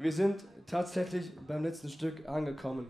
Wir sind tatsächlich beim letzten Stück angekommen.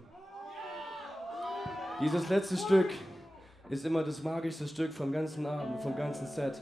Dieses letzte Stück ist immer das magischste Stück vom ganzen Abend, vom ganzen Set.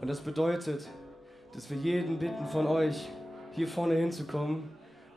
Und das bedeutet, dass wir jeden bitten von euch, hier vorne hinzukommen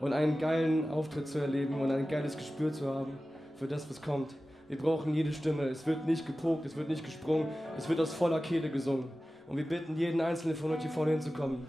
und einen geilen Auftritt zu erleben und ein geiles Gespür zu haben für das, was kommt. Wir brauchen jede Stimme. Es wird nicht gepokt, es wird nicht gesprungen, es wird aus voller Kehle gesungen. Und wir bitten jeden Einzelnen von euch hier vorne hinzukommen.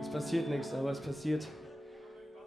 Es passiert nichts, aber es passiert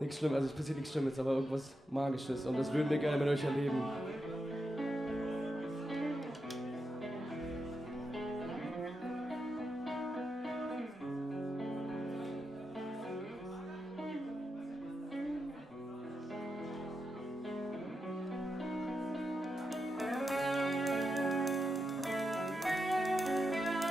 nichts Schlimmes. Also es passiert nichts Schlimmes, aber irgendwas Magisches. Und das würden wir gerne mit euch erleben.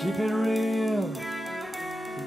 Keep it real,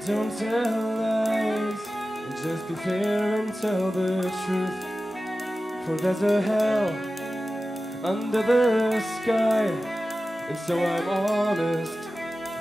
don't tell lies, and just be fair and tell the truth. For there's a hell under the sky, and so I'm honest.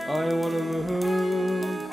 I wanna move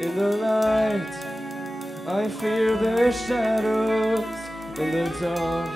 in the light. I fear the shadows in the dark.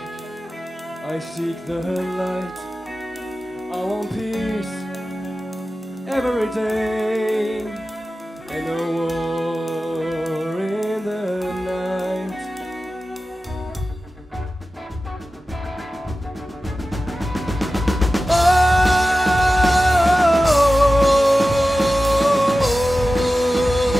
I seek the light. I want peace every day in the world.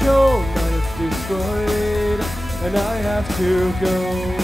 Back. But it's destroyed, and I have to go.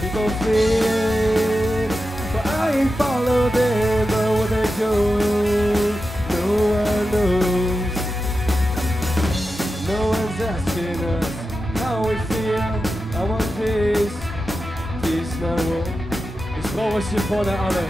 People fleeing, but I follow them. But where they go, no one knows. No one's asking us how we feel. I want peace, peace now. Ich brauche euch hier vorne alle.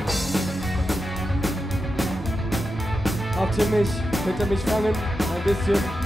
Habt ihr mich? Könnt ihr mich fangen? Ein bisschen.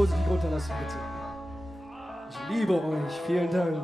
Vorsichtig runterlassen, bitte. Ich liebe euch. Vielen Dank.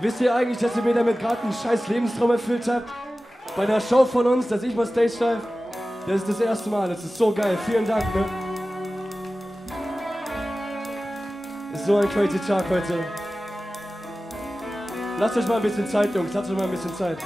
Wisst ihr eigentlich, dass ihr mir damit gerade einen scheiß Lebenstraum erfüllt habt? Bei einer Show von uns, dass ich mal Stage dive? Das ist das erste Mal. Das ist so geil. Vielen Dank, ne? Ist so ein crazy Tag heute. Lasst euch mal ein bisschen Zeit, Jungs. Lasst euch mal ein bisschen Zeit.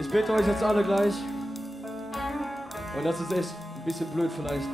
Ich bitte euch jetzt alle gleich. Und das ist echt ein bisschen blöd vielleicht.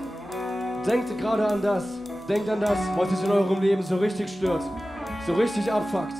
Denkt gerade an das. Denkt an das, was euch in eurem Leben so richtig stört. So richtig abfuckt.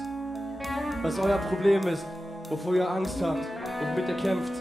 Was euer Problem ist. Wovor ihr Angst habt. Womit ihr kämpft.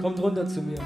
Kommt runter zu mir.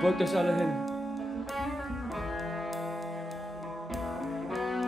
Beugt euch alle hin.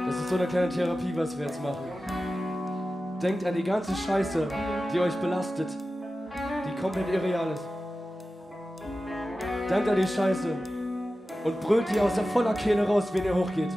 Das ist so eine kleine Therapie, was wir jetzt machen. Denkt an die ganze Scheiße, die euch belastet, die komplett irreal ist. Denkt an die Scheiße und brüllt die aus der voller Kehle raus, wenn ihr hochgeht.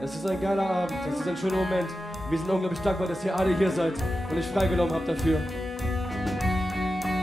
Es ist ein geiler Abend, es ist ein schöner Moment. Wir sind unglaublich dankbar, dass ihr alle hier seid und euch freigenommen habt dafür.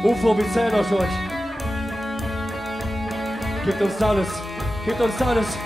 UFO, wir zählen euch. Gebt uns alles, gebt uns alles.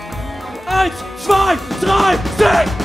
Eins, zwei, drei, sing!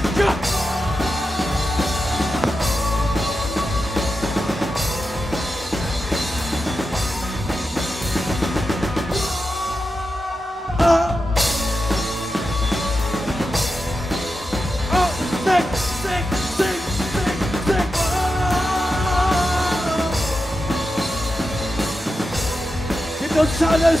Uns alles!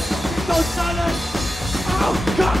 Oh Gott!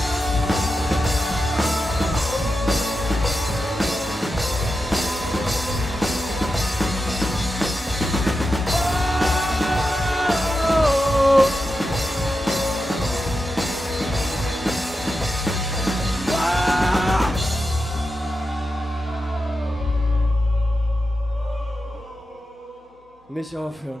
Nicht aufhören.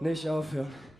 Nicht aufhören.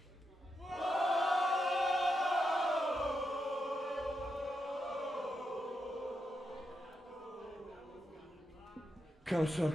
Schon.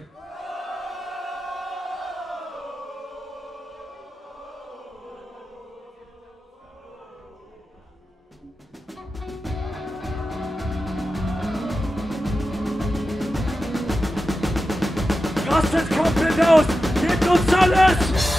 Rastet komplett aus! Gebt uns alles!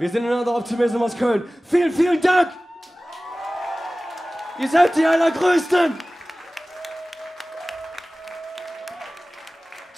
Wir sind in der Optimism aus Köln. Vielen, vielen Dank! Ihr seid die Allergrößten!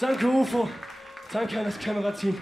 Danke, UFO. Danke an das Kamerateam.